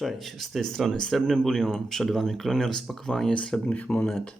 Cześć, z tej strony Srebrny Bulion. Przed Wami kolejne rozpakowanie srebrnych monet.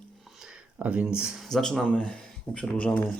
A więc zaczynamy, nie przedłużamy.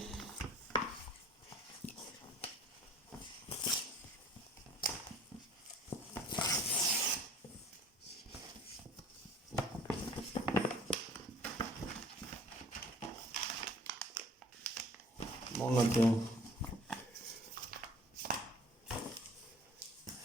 Monety.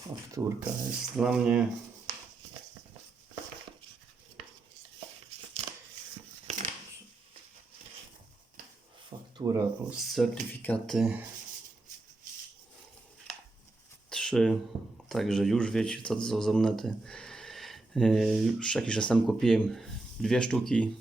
Fakturka jest dla mnie. Faktura plus certyfikaty. Trzy. Także już wiecie, co to są za monety. Yy, Już jakiś czas temu kupiłem dwie sztuki.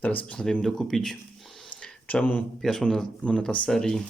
Teraz postanowiłem dokupić. Czemu? Pierwsza moneta- serii.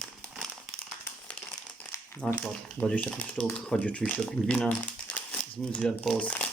Nakład 25 sztuk. Chodzi oczywiście o pingwina z New Zealand Post.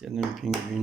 Jest jeden pingwin.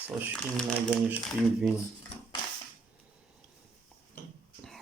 Coś innego niż pingwin.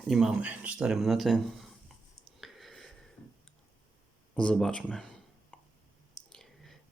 I mamy cztery monety. Zobaczmy.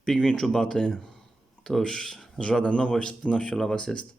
Pingwin czubaty to już żadna nowość, z pewnością dla Was jest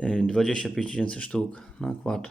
y, 25 tysięcy sztuk nakład.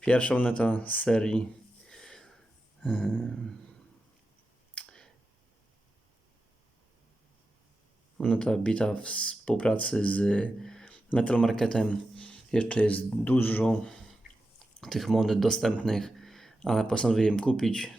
Pierwsza moneta z serii. Moneta bita w współpracy z Metal Marketem. Jeszcze jest dużo tych monet dostępnych, ale postanowiłem kupić,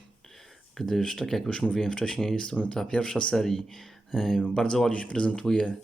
gdyż tak jak już mówiłem wcześniej, jest to moneta pierwsza serii. Y, Bardzo ładnie się prezentuje.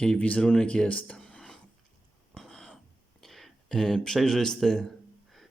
Jej wizerunek jest y, przejrzysty.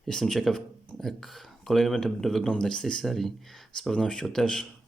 Jestem ciekaw, jak kolejne będą wyglądać z tej serii. Z pewnością też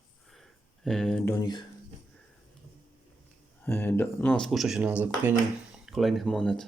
y, do nich no, skuszę się na zakupienie kolejnych monet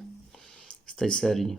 z tej serii.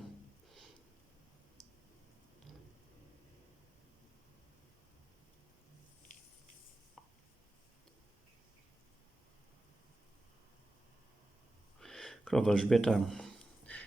Krowa Elżbieta.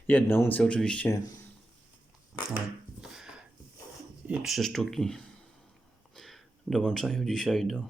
Jedna uncja oczywiście. I trzy sztuki dołączają dzisiaj do,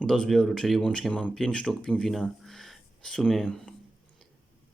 do zbioru, czyli łącznie mam pięć sztuk pingwina. W sumie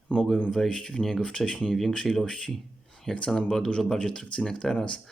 mogłem wejść w niego wcześniej w większej ilości, jak cena była dużo bardziej atrakcyjna jak teraz,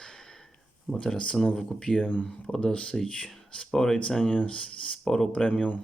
bo teraz cenowo kupiłem po dosyć sporej cenie, sporą premią,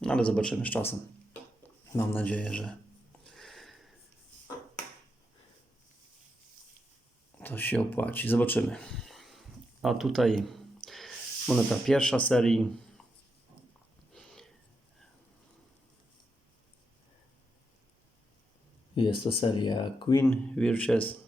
no ale zobaczymy z czasem. Mam nadzieję, że to się opłaci. Zobaczymy. A tutaj moneta pierwsza serii. Jest to seria Queen Virtues.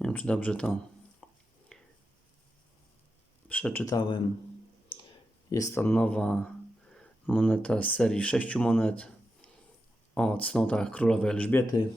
Nie wiem, czy dobrze to przeczytałem. Jest to nowa moneta z serii 6 monet o cnotach królowej Elżbiety.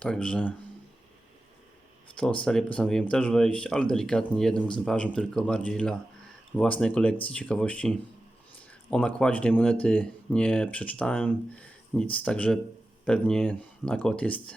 Także w tą serię postanowiłem też wejść, ale delikatnie jednym egzemplarzem, tylko bardziej dla własnej kolekcji ciekawości. O nakładzie tej monety nie przeczytałem nic, także pewnie nakład jest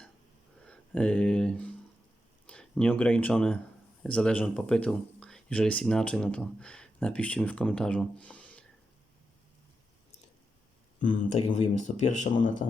yy, nieograniczony, zależy od popytu. Jeżeli jest inaczej, no to napiszcie mi w komentarzu. Mm, tak jak mówiłem, jest to pierwsza moneta.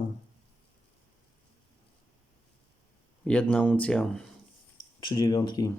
Jedna uncja, trzy dziewiątki.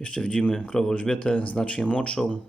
Jeszcze widzimy krową Elżbietę, znacznie młodszą.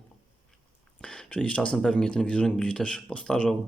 Czyli z czasem pewnie ten wizerunek będzie też postarzał.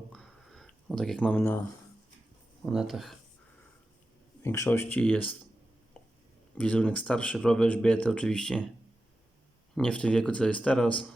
Bo tak jak mamy na monetach w większości jest wizerunek starszy krowy Elżbiety. Oczywiście nie w tym wieku, co jest teraz,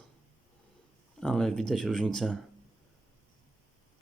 ale widać różnicę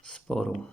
sporą.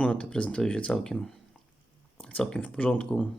No, moneta prezentuje się całkiem, całkiem w porządku.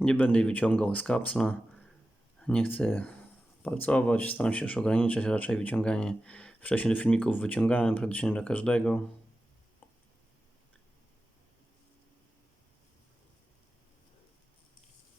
Nie będę jej wyciągał z kapsla. Nie chcę palcować, staram się już ograniczać raczej wyciąganie. Wcześniej do filmików wyciągałem praktycznie do każdego.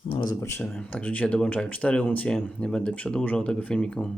No ale zobaczymy. Także dzisiaj dołączają 4 uncje. Nie będę przedłużał tego filmiku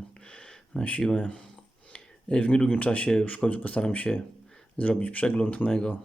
na siłę. Y, W niedługim czasie już w końcu postaram się zrobić przegląd mojego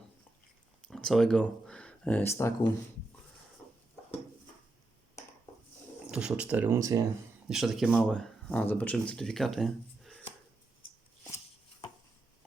całego e, staku. Tu są 4 uncje. Jeszcze takie małe. A, zobaczymy certyfikaty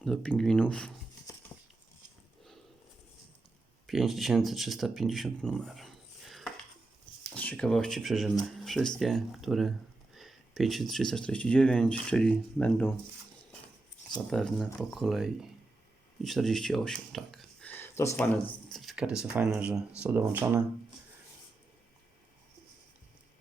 do pingwinów. 5350 numer. Z ciekawości przejrzymy wszystkie, które 5349, czyli będą zapewne po kolei. I 48, tak. To są fajne, certyfikaty są fajne, że są dołączane.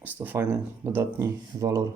Jest to fajny, dodatni walor.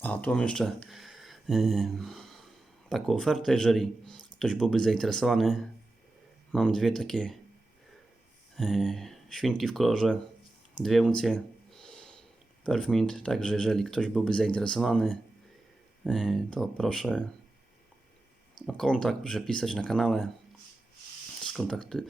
A tu mam jeszcze yy, taką ofertę, jeżeli ktoś byłby zainteresowany. Mam dwie takie yy, świnki w kolorze, dwie uncje Perfmint, także jeżeli ktoś byłby zainteresowany, yy, to proszę o kontakt, proszę pisać na kanale. Z kontakty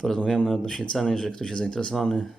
porozmawiamy odnośnie ceny, jeżeli ktoś jest zainteresowany.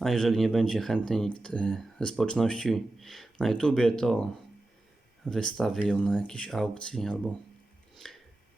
A jeżeli nie będzie chętny nikt y, ze społeczności na YouTubie, to wystawię ją na jakiejś aukcji albo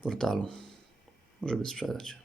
portalu, żeby sprzedać.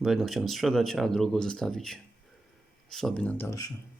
Bo jedną chciałem sprzedać, a drugą zostawić sobie na dalsze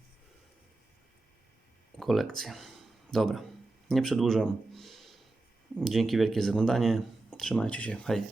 kolekcje. Dobra, nie przedłużam. Dzięki wielkie za oglądanie. Trzymajcie się. Hej.